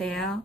안녕하세요.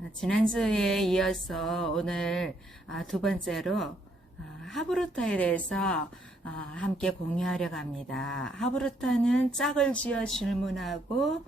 아, 지난주에 이어서 오늘 아, 두 번째로 아, 하브루타에 대해서 함께 공유하려고 합니다. 하브루타는 짝을 지어 질문하고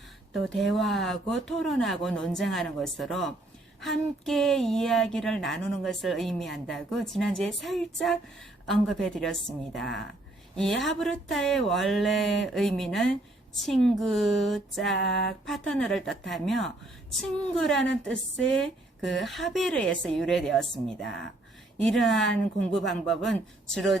또 대화하고 토론하고 논쟁하는 것으로 함께 이야기를 나누는 것을 의미한다고 지난주에 살짝 언급해 드렸습니다. 이 하브루타의 원래 의미는 친구, 짝, 파트너를 뜻하며 친구라는 뜻의 그 하베르에서 유래되었습니다. 이러한 공부 방법은 주로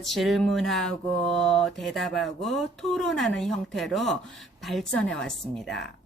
질문하고 대답하고 토론하는 형태로 발전해 왔습니다.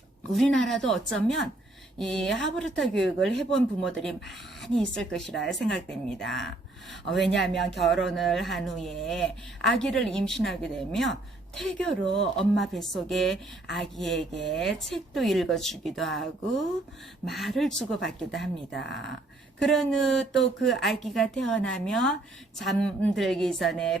우리나라도 어쩌면 이 하브르타 교육을 해본 부모들이 많이 있을 것이라 생각됩니다. 어, 왜냐하면 결혼을 한 후에 아기를 임신하게 되면 태교로 엄마 뱃속에 아기에게 책도 읽어주기도 하고 말을 주고받기도 합니다. 그런 후 또 그 아기가 태어나면 잠들기 전에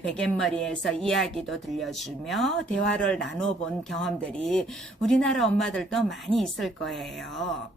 베갯머리에서 이야기도 들려주며 대화를 나눠본 경험들이 우리나라 엄마들도 많이 있을 거예요.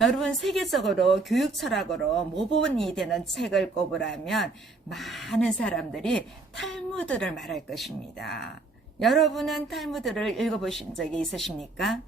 여러분 세계적으로 교육 철학으로 모범이 되는 책을 꼽으라면 많은 사람들이 탈무드를 말할 것입니다. 여러분은 탈무드를 읽어보신 적이 있으십니까?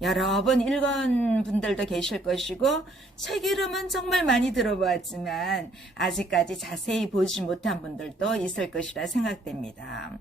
여러 번 읽은 분들도 계실 것이고 책 이름은 정말 많이 들어보았지만 아직까지 자세히 보지 못한 분들도 있을 것이라 생각됩니다.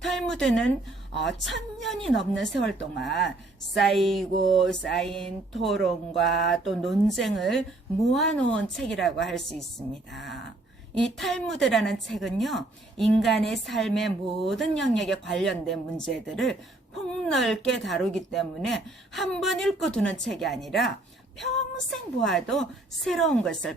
탈무드는 어, 천년이 넘는 세월 동안 쌓이고 쌓인 토론과 또 논쟁을 모아놓은 책이라고 할 수 있습니다. 이 탈무드라는 책은요, 인간의 삶의 모든 영역에 관련된 문제들을 폭넓게 다루기 때문에 한 번 읽고 두는 책이 아니라 평생 보아도 새로운 것을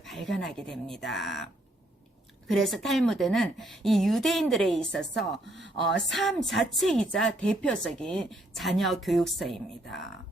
발견하게 됩니다. 그래서 탈무드는 이 유대인들에 있어서 어, 삶 자체이자 대표적인 자녀 교육서입니다.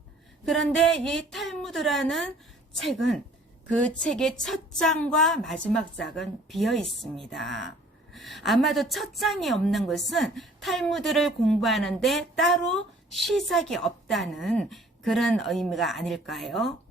그런데 이 탈무드라는 책은 그 책의 첫 장과 마지막 장은 비어 있습니다. 아마도 첫 장이 없는 것은 탈무드를 공부하는데 따로 시작이 없다는 그런 의미가 아닐까요?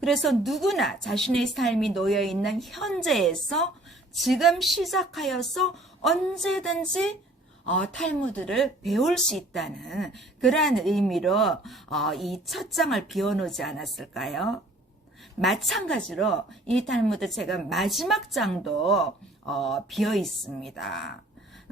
그래서 누구나 자신의 삶이 놓여 있는 현재에서 지금 시작하여서 언제든지 어, 탈무드를 배울 수 있다는 그러한 의미로 어, 이 첫 장을 비워놓지 않았을까요? 마찬가지로 이 탈무드 책은 마지막 장도 어, 비어 있습니다.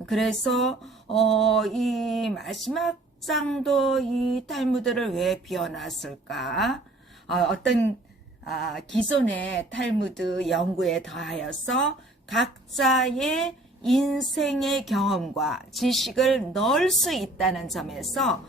그래서 어, 이 마지막 장도 이 탈무드를 왜 비워놨을까? 어, 어떤 아, 기존의 탈무드 연구에 더하여서 각자의 인생의 경험과 지식을 넣을 수 있다는 점에서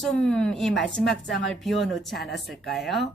좀 이 마지막 장을 비워놓지 않았을까요?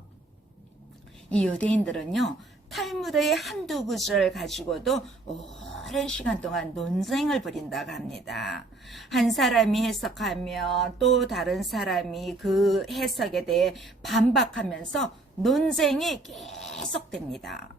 이 유대인들은요, 탈무드의 한두 구절 가지고도 오랜 시간 동안 논쟁을 벌인다고 합니다. 한 사람이 해석하며 또 다른 사람이 그 해석에 대해 반박하면서 논쟁이 계속됩니다.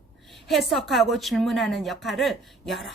해석하고 질문하는 역할을 여러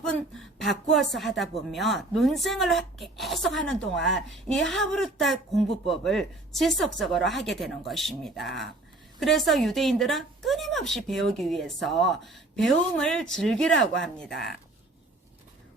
번 바꾸어서 하다 보면 논쟁을 계속 하는 동안 이 하브르타 공부법을 지속적으로 하게 되는 것입니다. 그래서 유대인들은 끊임없이 배우기 위해서 배움을 즐기라고 합니다.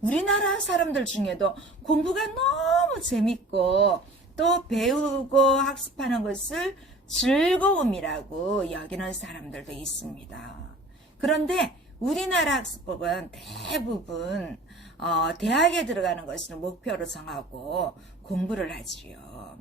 우리나라 사람들 중에도 공부가 너무 재밌고 또 배우고 학습하는 것을 즐거움이라고 여기는 사람들도 있습니다. 그런데 우리나라 학습법은 대부분 어, 대학에 들어가는 것을 목표로 정하고 공부를 하지요.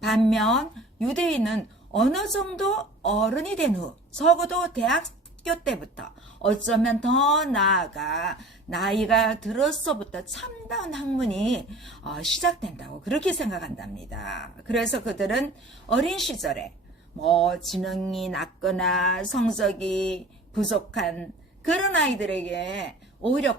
반면 유대인은 어느 정도 어른이 된 후 적어도 대학교 때부터 어쩌면 더 나아가 나이가 들어서부터 참다운 학문이 어, 시작된다고 그렇게 생각한답니다. 그래서 그들은 어린 시절에 뭐 지능이 낮거나 성적이 부족한 그런 아이들에게 오히려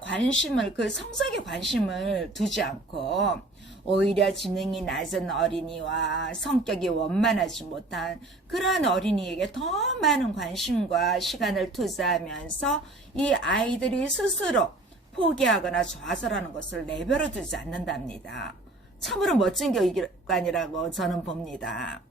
관심을 그 성적에 관심을 두지 않고 오히려 지능이 낮은 어린이와 성격이 원만하지 못한 그러한 어린이에게 더 많은 관심과 시간을 투자하면서 이 아이들이 스스로 포기하거나 좌절하는 것을 내버려 두지 않는답니다. 참으로 멋진 교육관이라고 저는 봅니다.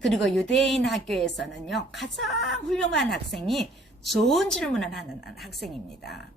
그리고 유대인 학교에서는요, 가장 훌륭한 학생이 좋은 질문을 하는 학생입니다.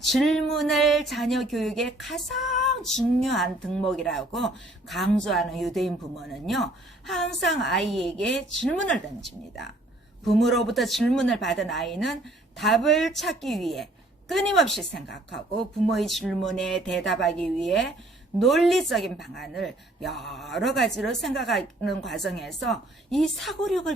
질문을 자녀 교육의 가장 중요한 덕목이라고 강조하는 유대인 부모는요, 항상 아이에게 질문을 던집니다. 부모로부터 질문을 받은 아이는 답을 찾기 위해 끊임없이 생각하고 부모의 질문에 대답하기 위해 논리적인 방안을 여러 가지로 생각하는 과정에서 이 사고력을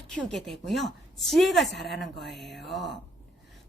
키우게 되고요. 지혜가 자라는 거예요.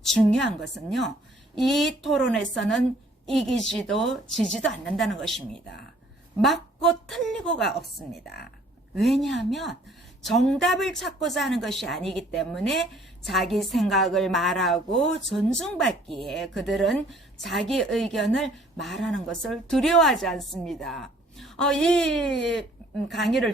중요한 것은요. 이 토론에서는 이기지도 지지도 않는다는 것입니다. 맞고 틀리고가 없습니다. 왜냐하면 정답을 찾고자 하는 것이 아니기 때문에 자기 생각을 말하고 존중받기에 그들은 자기 의견을 말하는 것을 두려워하지 않습니다. 어, 이 강의를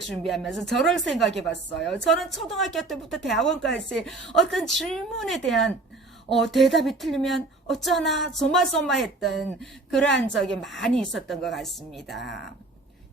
준비하면서 저를 생각해 봤어요. 저는 초등학교 때부터 대학원까지 어떤 질문에 대한 어, 대답이 틀리면 어쩌나 조마조마했던 그러한 적이 많이 있었던 것 같습니다.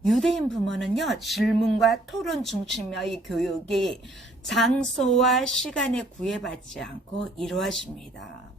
유대인 부모는요, 질문과 토론 중심의 교육이 장소와 시간에 구애받지 않고 이루어집니다.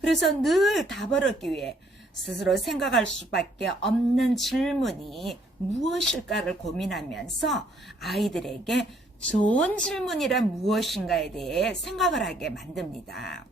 그래서 늘 답을 얻기 위해 스스로 생각할 수밖에 없는 질문이 무엇일까를 고민하면서 아이들에게 좋은 질문이란 무엇인가에 대해 생각을 하게 만듭니다.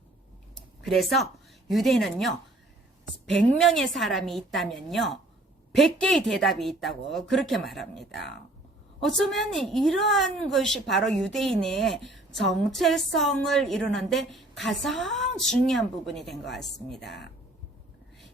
그래서 유대는요, 100명의 사람이 있다면요, 100개의 대답이 있다고 그렇게 말합니다. 어쩌면 이러한 것이 바로 유대인의 정체성을 이루는데 가장 중요한 부분이 된 것 같습니다.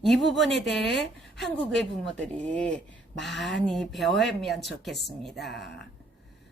이 부분에 대해 한국의 부모들이 많이 배우면 좋겠습니다.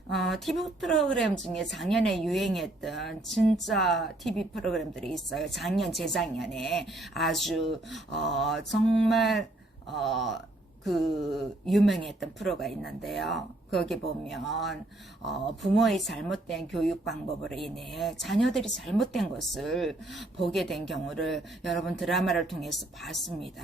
어, TV 프로그램 중에 작년에 유행했던 진짜 TV 프로그램들이 있어요. 작년, 재작년에 아주 어, 정말 어, 그 유명했던 프로가 있는데요. 거기 보면 어, 부모의 잘못된 교육 방법으로 인해 자녀들이 잘못된 것을 보게 된 경우를 여러분 드라마를 통해서 봤습니다.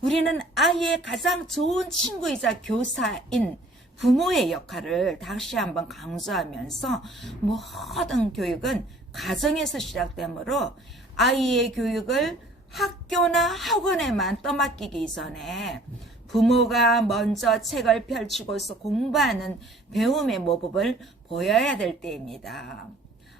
우리는 아이의 가장 좋은 친구이자 교사인 부모의 역할을 다시 한번 강조하면서 모든 교육은 가정에서 시작되므로 아이의 교육을 학교나 학원에만 떠맡기기 전에 부모가 먼저 책을 펼치고서 공부하는 배움의 모습을 보여야 될 때입니다.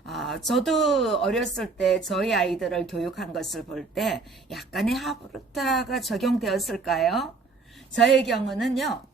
아, 저도 어렸을 때 저희 아이들을 교육한 것을 볼 때 약간의 하브르타가 적용되었을까요? 저의 경우는요,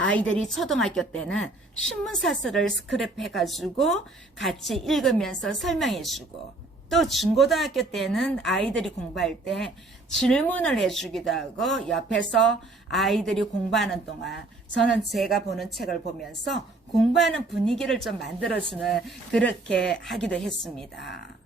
아이들이 초등학교 때는 신문사스를 스크랩해가지고 같이 읽으면서 설명해주고, 또 중고등학교 때는 아이들이 공부할 때 질문을 해주기도 하고 옆에서 아이들이 공부하는 동안 저는 제가 보는 책을 보면서 공부하는 분위기를 좀 만들어주는 그렇게 하기도 했습니다.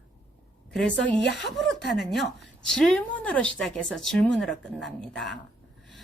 그래서 이 하브루타는요 질문으로 시작해서 질문으로 끝납니다.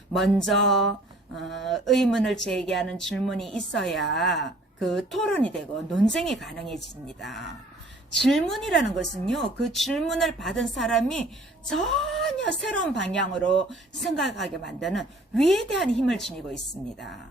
먼저 어, 의문을 제기하는 질문이 있어야 그 토론이 되고 논쟁이 가능해집니다. 질문이라는 것은요, 그 질문을 받은 사람이 전혀 새로운 방향으로 생각하게 만드는 위대한 힘을 지니고 있습니다.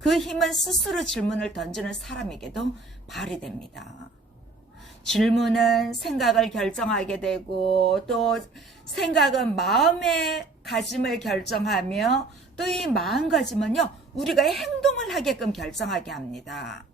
그 힘은 스스로 질문을 던지는 사람에게도 발휘됩니다. 질문은 생각을 결정하게 되고 또 생각은 마음의 가짐을 결정하며 또이 마음가짐은요 우리가 행동을 하게끔 결정하게 합니다.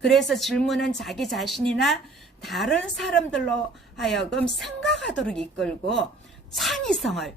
그래서 질문은 자기 자신이나 다른 사람들로 하여금 생각하도록 이끌고 창의성을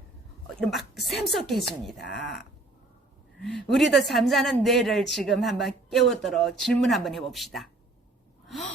막 샘솟게 해줍니다. 우리도 잠자는 뇌를 지금 한번 깨우도록 질문 한번 해봅시다.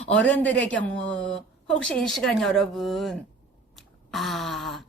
어른들의 경우 혹시 이 시간 여러분 아, 아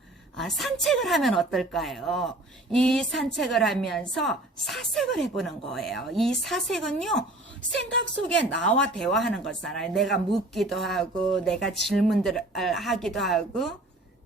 산책을 하면 어떨까요? 이 산책을 하면서 사색을 해보는 거예요. 이 사색은요 생각 속에 나와 대화하는 거잖아요. 내가 묻기도 하고, 내가 질문들을 하기도 하고,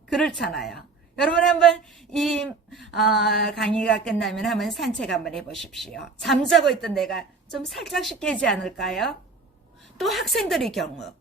그렇잖아요. 여러분 한번 이 어, 강의가 끝나면 한번 산책 한번 해보십시오. 잠자고 있던 내가 좀 살짝씩 깨지 않을까요? 또 학생들의 경우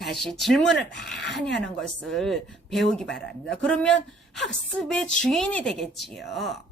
다시 질문을 많이 하는 것을 배우기 바랍니다. 그러면 학습의 주인이 되겠지요.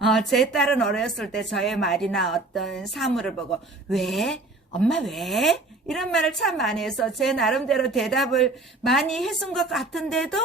어, 제 딸은 어렸을 때 저의 말이나 어떤 사물을 보고 왜 엄마 왜? 이런 말을 참 많이 해서 제 나름대로 대답을 많이 해준 것 같은데도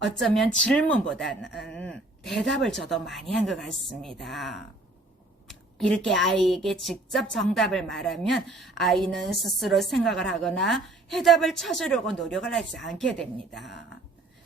어쩌면 질문보다는 대답을 저도 많이 한 것 같습니다. 이렇게 아이에게 직접 정답을 말하면 아이는 스스로 생각을 하거나 해답을 찾으려고 노력을 하지 않게 됩니다.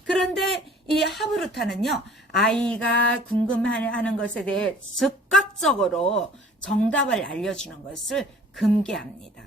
그런데 이 하브루타는요, 아이가 궁금해하는 것에 대해 즉각적으로 정답을 알려주는 것을 금기합니다.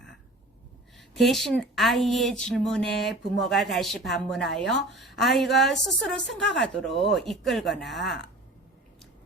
대신 아이의 질문에 부모가 다시 반문하여 아이가 스스로 생각하도록 이끌거나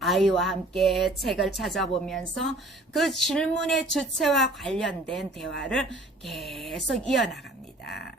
아이와 함께 책을 찾아보면서 그 질문의 주체와 관련된 대화를 계속 이어나갑니다.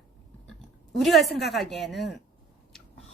우리가 생각하기에는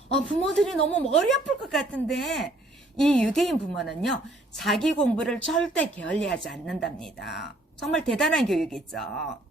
어, 부모들이 너무 머리 아플 것 같은데 이 유대인 부모는요 자기 공부를 절대 게을리하지 않는답니다. 정말 대단한 교육이죠.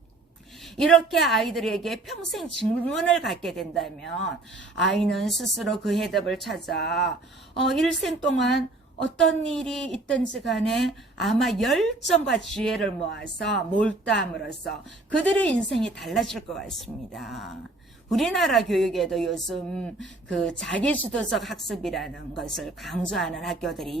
이렇게 아이들에게 평생 질문을 갖게 된다면 아이는 스스로 그 해답을 찾아 어, 일생 동안 어떤 일이 있든지 간에 아마 열정과 지혜를 모아서 몰두함으로써 그들의 인생이 달라질 것 같습니다. 우리나라 교육에도 요즘 그 자기주도적 학습이라는 것을 강조하는 학교들이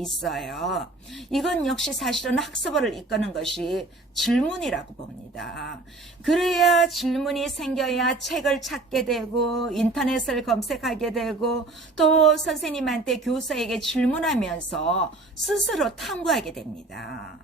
있어요. 이건 역시 사실은 학습을 이끄는 것이 질문이라고 봅니다. 그래야 질문이 생겨야 책을 찾게 되고 인터넷을 검색하게 되고 또 선생님한테 교사에게 질문하면서 스스로 탐구하게 됩니다.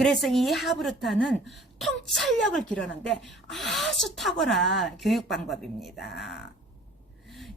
그래서 이 하브르타는 통찰력을 기르는데 아주 탁월한 교육 방법입니다.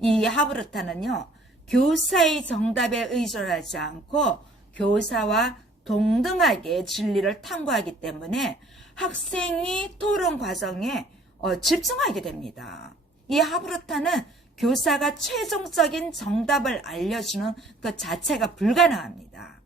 이 하브르타는요, 교사의 정답에 의존하지 않고 교사와 동등하게 진리를 탐구하기 때문에 학생이 토론 과정에 어, 집중하게 됩니다. 이 하브르타는 교사가 최종적인 정답을 알려주는 그 자체가 불가능합니다.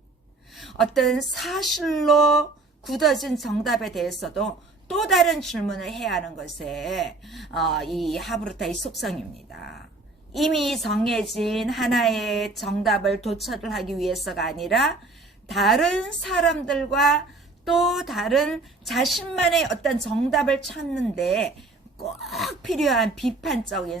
어떤 사실로 굳어진 정답에 대해서도 또 다른 질문을 해야 하는 것에 어, 이 하브루타의 속성입니다. 이미 정해진 하나의 정답을 도출을 하기 위해서가 아니라 다른 사람들과 또 다른 자신만의 어떤 정답을 찾는데 꼭 필요한 비판적인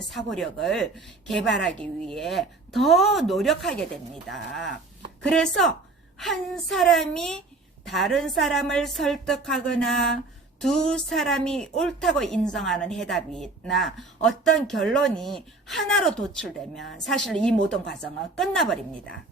사고력을 개발하기 위해 더 노력하게 됩니다. 그래서 한 사람이 다른 사람을 설득하거나 두 사람이 옳다고 인정하는 해답이나 어떤 결론이 하나로 도출되면 사실 이 모든 과정은 끝나버립니다.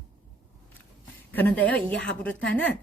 그런데요, 이 하브루타는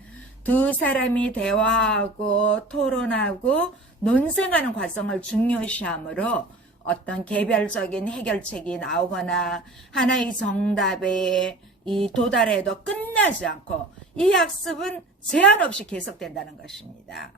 두 사람이 대화하고 토론하고 논쟁하는 과정을 중요시하므로 어떤 개별적인 해결책이 나오거나 하나의 정답에 이 도달해도 끝 나지 않고 이 학습은 제한 없이 계속된다는 것입니다.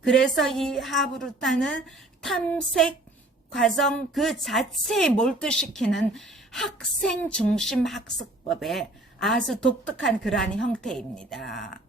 그래서 이 하브루타는 탐색 과정 그 자체에 몰두시키는 학생 중심 학습법의 아주 독특한 그러한 형태입니다.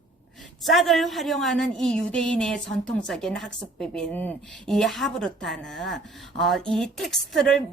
짝을 활용하는 이 유대인의 전통적인 학습법인 이 하브루타는 어, 이 텍스트를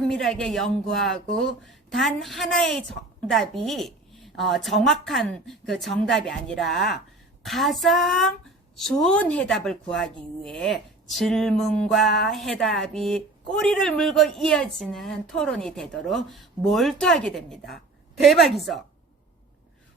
면밀하게 연구하고 단 하나의 정답이 어, 정확한 그 정답이 아니라 가장 좋은 해답을 구하기 위해 질문과 해답이 꼬리를 물고 이어지는 토론이 되도록 몰두하게 됩니다. 대박이죠?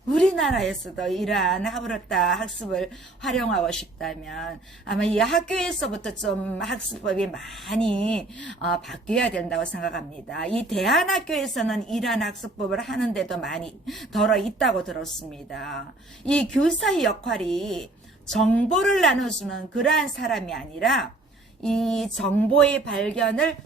우리나라에서도 이러한 하브르타 학습을 활용하고 싶다면 아마 이 학교에서부터 좀 학습법이 많이 어, 바뀌어야 된다고 생각합니다. 이 대한학교에서는 이러한 학습법을 하는데도 많이 덜어 있다고 들었습니다. 이 교사의 역할이 정보를 나눠주는 그러한 사람이 아니라 이 정보의 발견을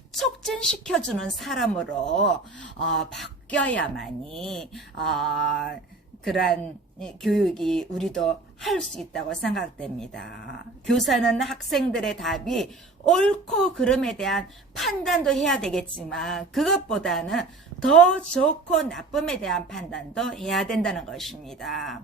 촉진시켜주는 사람으로 어, 바뀌어야만이 어, 그러한 교육이 우리도 할 수 있다고 생각됩니다. 교사는 학생들의 답이 옳고 그름에 대한 판단도 해야 되겠지만 그것보다는 더 좋고 나쁨에 대한 판단도 해야 된다는 것입니다.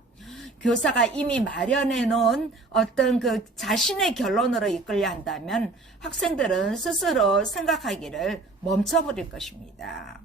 교사가 이미 마련해 놓은 어떤 그 자신의 결론으로 이끌려 한다면 학생들은 스스로 생각하기를 멈춰버릴 것입니다.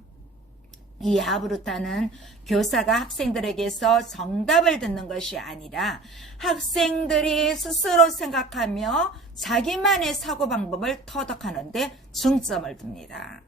이 하브루타는 교사가 학생들에게서 정답을 듣는 것이 아니라 학생들이 스스로 생각하며 자기만의 사고방법을 터득하는데 중점을 둡니다.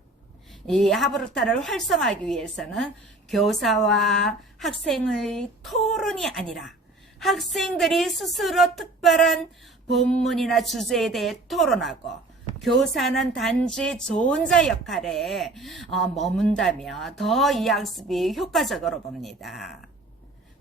이 하브루타를 활성화하기 위해서는 교사와 학생의 토론이 아니라 학생들이 스스로 특별한 본문이나 주제에 대해 토론하고 교사는 단지 조언자 역할에 어, 머문다면 더이 학습이 효과적으로 봅니다.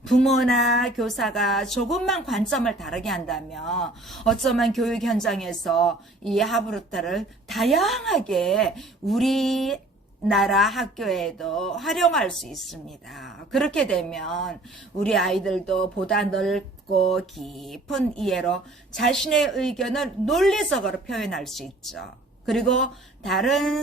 부모나 교사가 조금만 관점을 다르게 한다면 어쩌면 교육 현장에서 이 하브루타를 다양하게 우리 나라 학교에도 활용할 수 있습니다. 그렇게 되면 우리 아이들도 보다 넓고 깊은 이해로 자신의 의견을 논리적으로 표현할 수 있죠. 그리고 다른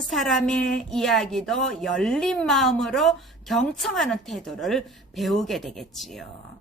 사람의 이야기도 열린 마음으로 경청하는 태도를 배우게 되겠지요.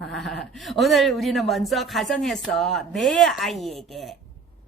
아, 오늘 우리는 먼저 가정에서 내 아이에게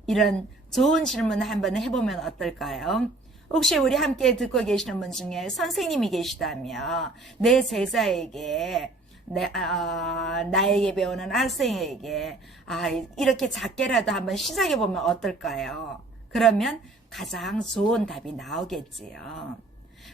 이런 좋은 질문을 한번 해보면 어떨까요? 혹시 우리 함께 듣고 계시는 분 중에 선생님이 계시다면 내 제자에게 내, 아, 나에게 배우는 학생에게 아, 이렇게 작게라도 한번 시작해 보면 어떨까요? 그러면 가장 좋은 답이 나오겠지요.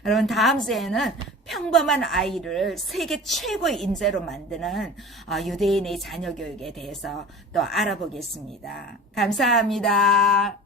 여러분 다음 주에는 평범한 아이를 세계 최고의 인재로 만드는 어, 유대인의 자녀 교육에 대해서 또 알아보겠습니다. 감사합니다.